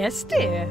Yes, dear.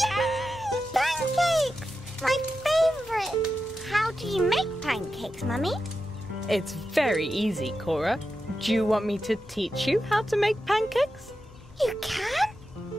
Yay! Pancakes! My favorite! How do you make pancakes, Mummy? It's very easy, Cora. Do you want me to teach you how to make pancakes? You can?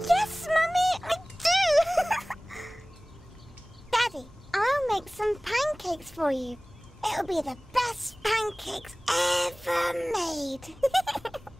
Yes, Mummy, I do! Daddy, I'll make some pancakes for you. It'll be the best pancakes ever made.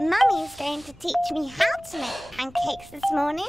Mummy's going to teach me how to make pancakes this morning.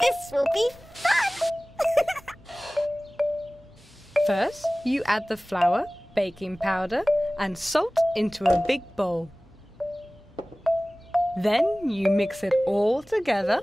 This will be fun! First, you add the flour, baking powder, and salt into a big bowl. Then you mix it all together.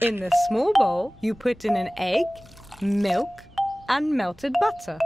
In the small bowl, you put in an egg, milk, and melted butter.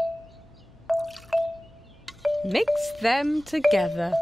Mix them together.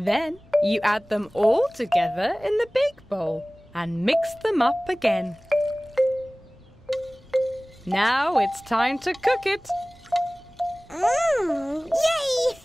Then you add them all together in the big bowl and mix them up again. Now it's time to cook it. Mmm, yay!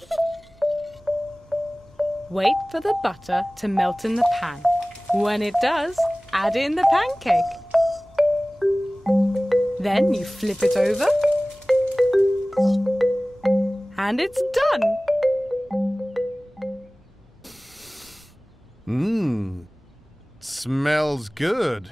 Wait for the butter to melt in the pan. When it does, add in the pancake. Then you flip it over. And it's done. Mmm. Smells good.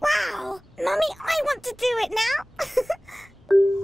wow! Mummy, I want to do it now!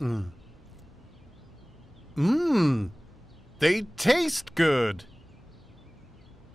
Mmm. Mmm. They taste good.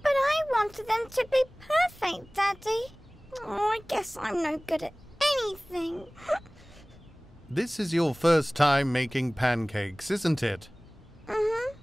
But I wanted them to be perfect, Daddy. Oh, I guess I'm no good at anything. This is your first time making pancakes, isn't it? mm-hmm.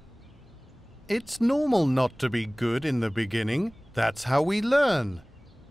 It's normal not to be good in the beginning. That's how we learn.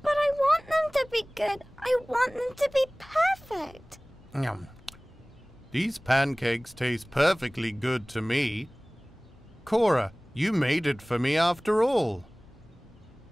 But I want them to be good. I want them to be perfect. Yum. These pancakes taste perfectly good to me. Cora, you made it for me after all.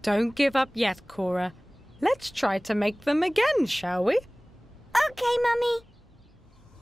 Don't give up yet, Cora. Let's try to make them again, shall we? Okay, Mummy.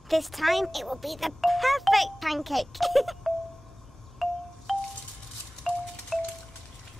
This time it will be the perfect pancake.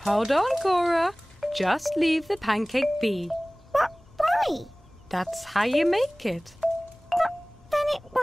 Hold on, Cora. Just leave the pancake be. but why? That's how you make it.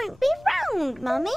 Won't be round, Mummy.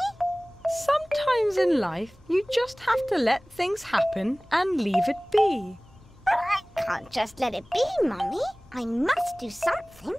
Sometimes in life, you just have to let things happen and leave it be. But I can't just let it be, Mummy. I must do something.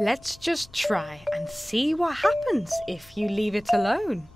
Let's just try and see what happens if you leave it alone.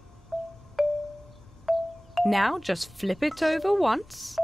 Now just flip it over once.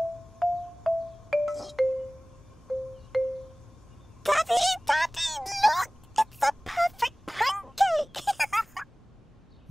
Daddy,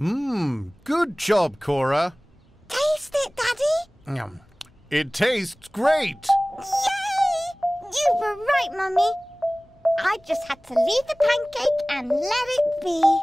Mmm, good job, Cora. Taste it, Daddy! Yum. It tastes great. Yay! You were right, Mummy. I just had to leave the pancake and let it be.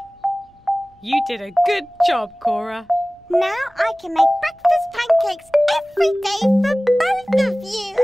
You did a good job, Cora. Now I can make breakfast pancakes every day for both of you.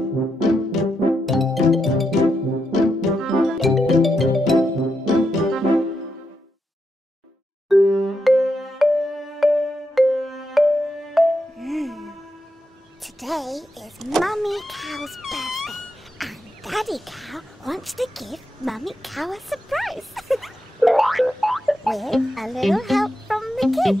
little help from the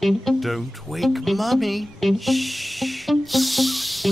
kids. Don't wake Mummy. Shh.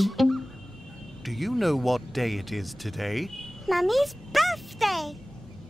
Do you know what day it is today? Mummy's birthday.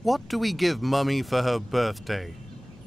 What do we give Mummy for her birthday?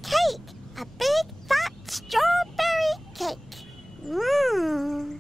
Cake. A big fat strawberry cake. Mmm.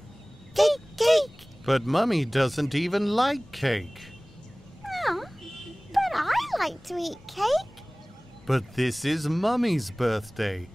Cake, cake. But Mummy doesn't even like cake. Oh, but I like to eat cake. But this is Mummy's birthday.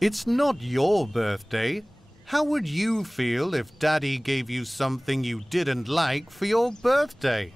It's not your birthday. How would you feel if Daddy gave you something you didn't like for your birthday?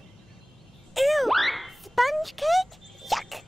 Ew, sponge cake? Yuck.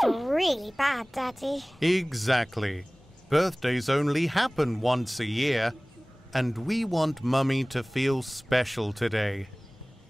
Feel really bad, Daddy. Exactly. Birthdays only happen once a year, and we want Mummy to feel special today.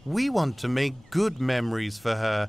We want to make good memories for her.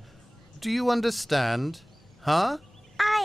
Do you understand? Huh?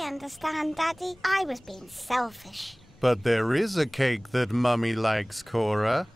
Understand, Daddy. I was being selfish. But there is a cake that Mummy likes, Cora.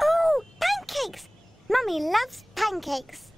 Oh, pancakes! Mummy loves pancakes.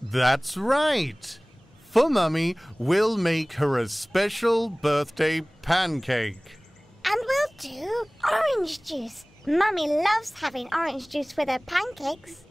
That's right. For Mummy, we'll make her a special birthday pancake. And we'll do orange juice. Mummy loves having orange juice with her pancakes.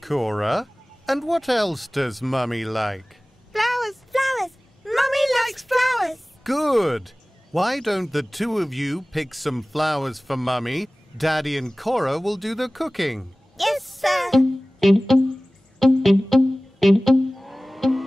Cora, and what else does Mummy like? Flowers, flowers. Mummy likes flowers. Good. Why don't the two of you pick some flowers for Mummy? Daddy and Cora will do the cooking. Yes, sir.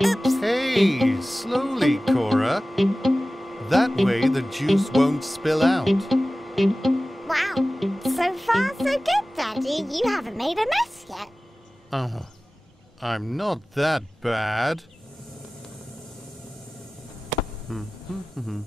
Oops. Hey, slowly, Cora. That way the juice won't spill out. Wow. So far, so good, Daddy. You haven't made a mess yet. Oh, I'm not that bad. Oh,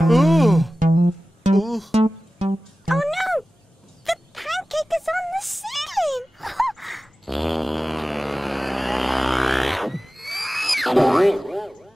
oh, Oh no! The pancake is on the ceiling!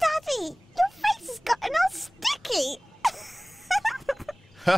Daddy, your face has gotten all sticky!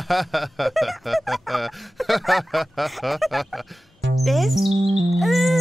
this? Ooh,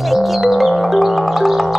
take it. Oh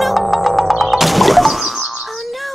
no! Oh no!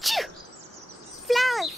Phew! Flowers!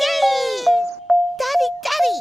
Yay! Daddy, Daddy!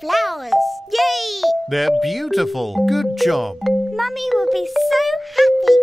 Flowers! Yay! they're beautiful. Good job. Mummy will be so happy.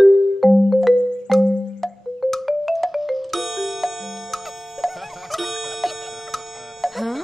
Huh?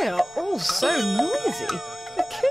They are all so noisy.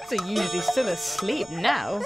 The kids are usually still asleep now.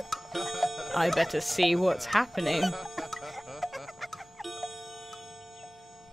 I better see what's happening.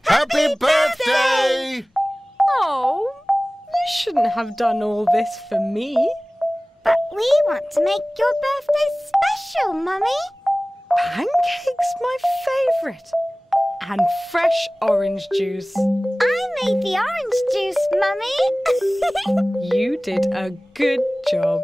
Happy birthday! Oh, you shouldn't have done all this for me. But we want to make your birthday special, Mummy. Pancakes, my favourite. And fresh orange juice. I made the orange juice, Mummy. You did a good job.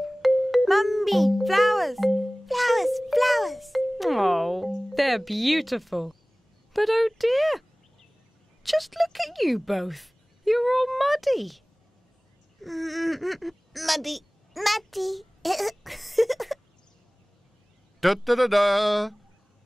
Mummy, flowers. Flowers, flowers. Oh, they're beautiful. But oh dear, just look at you both. You're all muddy. Mm, muddy, muddy. Da da da da.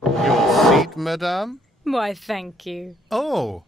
Your seat, madame? Why, thank you. Oh,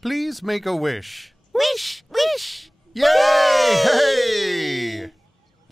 please make a wish. wish, wish. Yay! Hey!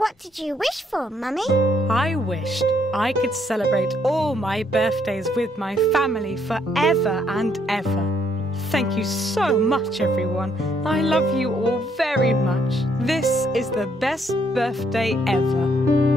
What did you wish for, Mummy? I wished I could celebrate all my birthdays with my family forever and ever. Thank you so much, everyone. I love you all very much. This is the best birthday ever.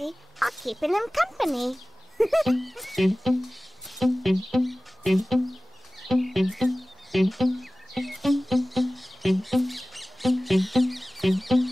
Are keeping them company. Hello.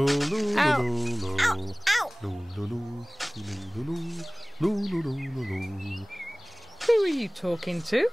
Who are you talking to?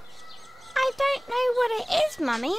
I don't know what it is, Mummy.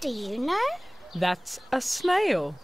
Do you know? That's a snail.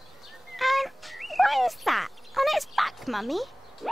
And what is that on its back, Mummy?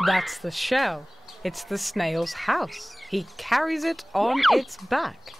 That's the shell. It's the snail's house. He carries it on its back.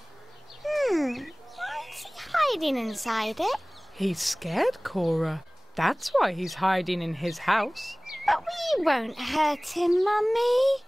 Hmm. Why is he hiding inside it? He's scared, Cora. That's why he's hiding in his house. But we won't hurt him, Mummy.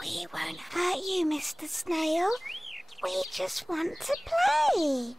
We won't hurt you, Mr. Snail. We just want to play.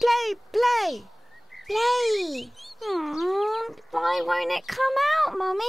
Play, play. Play. Hmm. Why won't it come out, Mummy?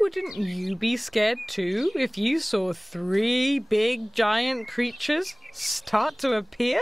Wouldn't you be scared too if you saw three big giant creatures start to appear?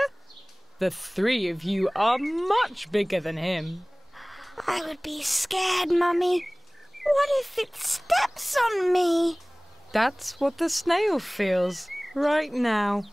The three of you are much bigger than him. I would be scared, Mummy. What if it steps on me? That's what the snail feels right now.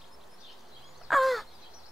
Oh,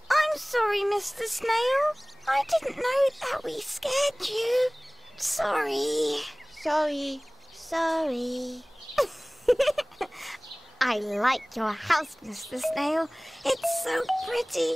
I'm sorry, Mr. Snail. I didn't know that we scared you. Sorry. Sorry. Sorry. I like your house, Mr. Snail. It's so pretty.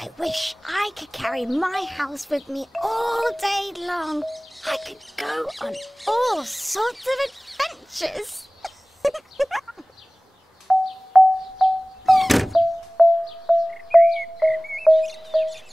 I wish I could carry my house with me all day long. I could go on all sorts of adventures.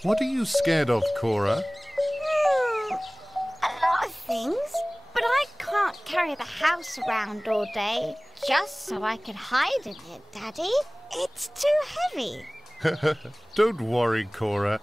What are you scared of, Cora? Hmm, a lot of things. But I can't carry the house around all day just so I could hide in it, Daddy. It's too heavy. Don't worry, Cora.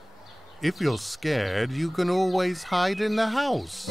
If you're scared, you can always hide in the house.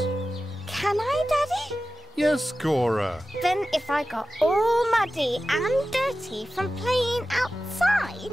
Can I, Daddy? Yes, Cora. Then if I got all muddy and dirty from playing outside,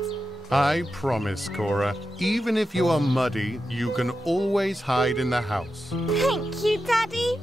I promise, Cora. Even if you are muddy, you can always hide in the house. thank you, Daddy.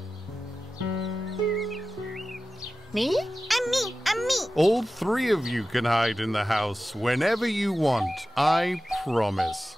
Me? And me, and me. All three of you can hide in the house whenever you want. I promise.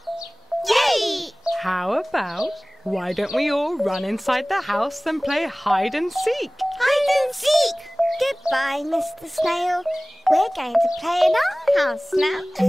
Yay! How about why don't we all run inside the house and play hide and seek? Hide and seek. Goodbye, Mr. Snail. We're going to play in our house now.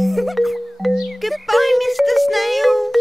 Goodbye, Mr. Snail.